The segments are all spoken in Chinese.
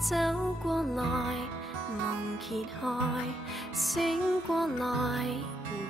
走过来，梦揭开，醒过来，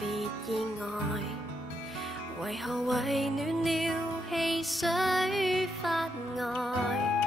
别意外。为何为暖了汽水发呆？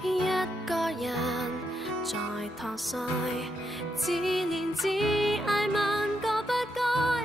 一个人在托腮，自怜自艾，问个不该，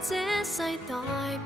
这世代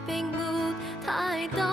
并没太多。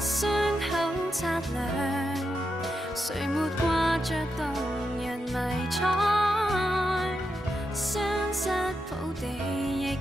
伤口擦亮，谁没挂着动人迷彩？相失土地，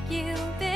亦要。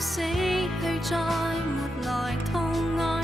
死去再没来痛爱，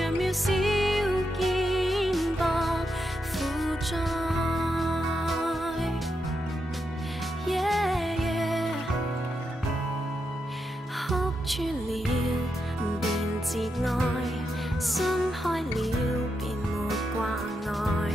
让渺小肩膊负在。Yeah yeah，哭穿了便节哀，心开了便没挂碍，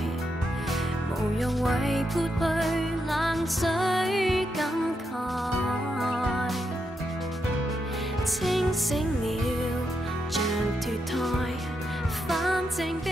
无用为泼去冷水。清醒了，像脱胎，反正并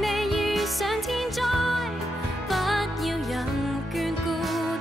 未遇上天灾，不要人眷顾，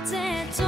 这种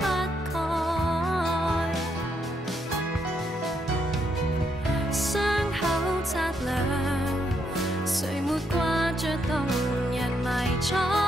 不慨。伤口擦亮，谁没挂着动人迷彩？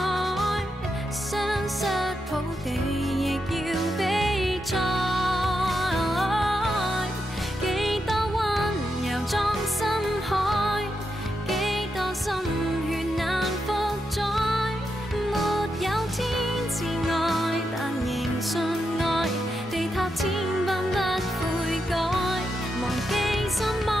Somebody.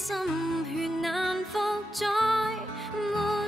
心血难复载，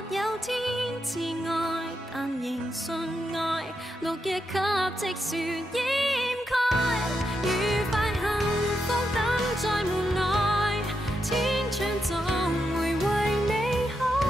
没有天赐爱，但仍信爱。落叶给积雪掩盖，愉快幸福等在门外，天窗总会为你开。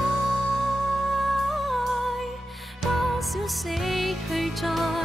多少死去在。